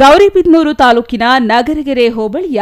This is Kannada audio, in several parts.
ಗೌರಿಬಿದನೂರು ತಾಲೂಕಿನ ನಗರಗೆರೆ ಹೋಬಳಿಯ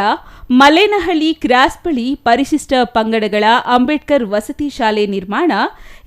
ಮಲೇನಹಳ್ಳಿ ಕ್ರಾಸ್ ಬಳಿ ಪರಿಶಿಷ್ಟ ಪಂಗಡಗಳ ಅಂಬೇಡ್ಕರ್ ವಸತಿ ಶಾಲೆ ನಿರ್ಮಾಣ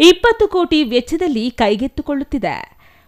ಇಪ್ಪತ್ತು ಕೋಟಿ ವೆಚ್ಚದಲ್ಲಿ ಕೈಗೆತ್ತಿಕೊಳ್ಳುತ್ತಿದೆ.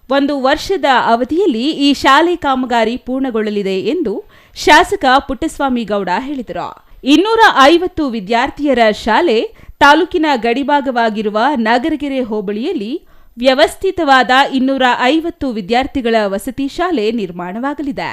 ಒಂದು ವರ್ಷದ ಅವಧಿಯಲ್ಲಿ ಈ ಶಾಲೆ ಕಾಮಗಾರಿ ಪೂರ್ಣಗೊಳ್ಳಲಿದೆ ಎಂದು ಶಾಸಕ ಪುಟ್ಟಸ್ವಾಮಿ ಗೌಡ ಹೇಳಿದರು. ಇನ್ನೂರ ಐವತ್ತು ವಿದ್ಯಾರ್ಥಿಯರ ಶಾಲೆ ತಾಲೂಕಿನ ಗಡಿಭಾಗವಾಗಿರುವ ನಗರಗೆರೆ ಹೋಬಳಿಯಲ್ಲಿ ವ್ಯವಸ್ಥಿತವಾದ ಇನ್ನೂರ ಐವತ್ತು ವಿದ್ಯಾರ್ಥಿಗಳ ವಸತಿ ಶಾಲೆ ನಿರ್ಮಾಣವಾಗಲಿದೆ.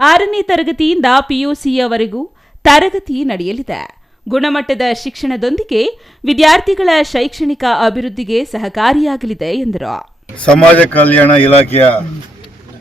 ಆರನೇ ತರಗತಿಯಿಂದ ಪಿಯುಸಿಯವರೆಗೂ ತರಗತಿ ನಡೆಯಲಿದೆ. ಗುಣಮಟ್ಟದ ಶಿಕ್ಷಣದೊಂದಿಗೆ ವಿದ್ಯಾರ್ಥಿಗಳ ಶೈಕ್ಷಣಿಕ ಅಭಿವೃದ್ಧಿಗೆ ಸಹಕಾರಿಯಾಗಲಿದೆ ಎಂದರು. ಸಮಾಜ ಕಲ್ಯಾಣ ಇಲಾಖೆಯ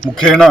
ಮುಖೇಣ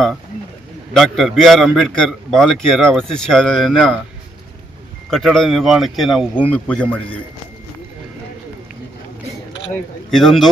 ಡಾಕ್ಟರ್ ಬಿ ಆರ್ ಅಂಬೇಡ್ಕರ್ ಬಾಲಕಿಯರ ವಸತಿ ಶಾಲೆಯನ್ನ ಕಟ್ಟಡ ನಿರ್ಮಾಣಕ್ಕೆ ನಾವು ಭೂಮಿ ಪೂಜೆ ಮಾಡಿದ್ದೀವಿ. ಇದೊಂದು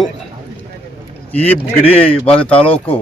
ಈ ಗಡಿ ಭಾಗ ತಾಲೂಕು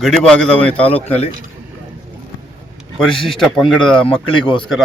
ಗಡಿ ಭಾಗದ ಒಂದು ತಾಲೂಕಿನಲ್ಲಿ ಪರಿಶಿಷ್ಟ ಪಂಗಡದ ಮಕ್ಕಳಿಗೋಸ್ಕರ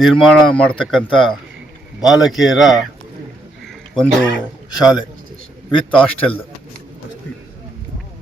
ನಿರ್ಮಾಣ ಮಾಡತಕ್ಕಂಥ ಬಾಲಕಿಯರ ಒಂದು ಶಾಲೆ ವಿತ್ ಹಾಸ್ಟೆಲ್.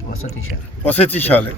ವಸತಿ ಶಾಲೆ. ವಸತಿ ಶಾಲೆ.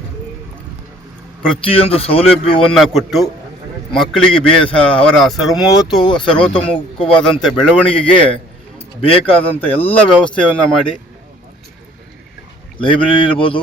ಪ್ರತಿಯೊಂದು ಸೌಲಭ್ಯವನ್ನು ಕೊಟ್ಟು ಮಕ್ಕಳಿಗೆ ಬೇ ಅವರ ಸರ್ವೋತು ಸರ್ವತೋಮುಖವಾದಂಥ ಬೆಳವಣಿಗೆಗೆ ಬೇಕಾದಂಥ ಎಲ್ಲ ವ್ಯವಸ್ಥೆಯನ್ನು ಮಾಡಿ. ಲೈಬ್ರರಿ ಇರ್ಬೋದು,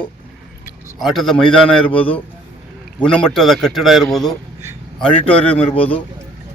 ಆಟದ ಮೈದಾನ ಇರ್ಬೋದು, ಗುಣಮಟ್ಟದ ಕಟ್ಟಡ ಇರ್ಬೋದು, ಆಡಿಟೋರಿಯಂ ಇರ್ಬೋದು,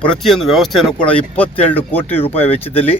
ಪ್ರತಿಯೊಂದು ವ್ಯವಸ್ಥೆಯನ್ನು ಕೂಡ ಇಪ್ಪತ್ತೆರಡು ಕೋಟಿ ರೂಪಾಯಿ ವೆಚ್ಚದಲ್ಲಿ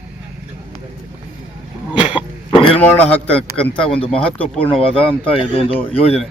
ನಿರ್ಮಾಣ ಆಗ್ತಕ್ಕಂಥ ಒಂದು ಮಹತ್ವಪೂರ್ಣವಾದಂಥ ಇದೊಂದು ಯೋಜನೆ.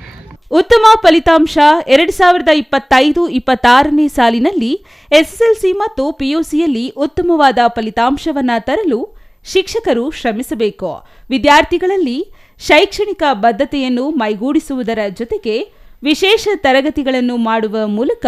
ಉತ್ತಮ ಫಲಿತಾಂಶ ಎರಡು ಸಾವಿರದ ಇಪ್ಪತ್ತೈದು, ಇಪ್ಪತ್ತಾರನೇ ಸಾಲಿನಲ್ಲಿ ಎಸ್ಎಸ್ಎಲ್ಸಿ ಮತ್ತು ಪಿಯುಸಿಯಲ್ಲಿ ಉತ್ತಮವಾದ ಫಲಿತಾಂಶವನ್ನು ತರಲು ಶಿಕ್ಷಕರು ಶ್ರಮಿಸಬೇಕು. ವಿದ್ಯಾರ್ಥಿಗಳಲ್ಲಿ ಶೈಕ್ಷಣಿಕ ಬದ್ಧತೆಯನ್ನು ಮೈಗೂಡಿಸುವುದರ ಜೊತೆಗೆ ವಿಶೇಷ ತರಗತಿಗಳನ್ನು ಮಾಡುವ ಮೂಲಕ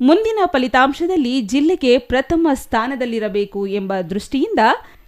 ಮುಂದಿನ ಫಲಿತಾಂಶದಲ್ಲಿ ಜಿಲ್ಲೆಗೆ ಪ್ರಥಮ ಸ್ಥಾನದಲ್ಲಿರಬೇಕು ಎಂಬ ದೃಷ್ಟಿಯಿಂದ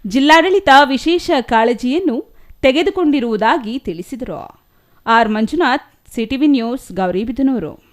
ಜಿಲ್ಲಾಡಳಿತ ವಿಶೇಷ ಕಾಳಜಿಯನ್ನು ತೆಗೆದುಕೊಂಡಿರುವುದಾಗಿ ತಿಳಿಸಿದರು. R Manjunath, CTV news, Gauribidanur.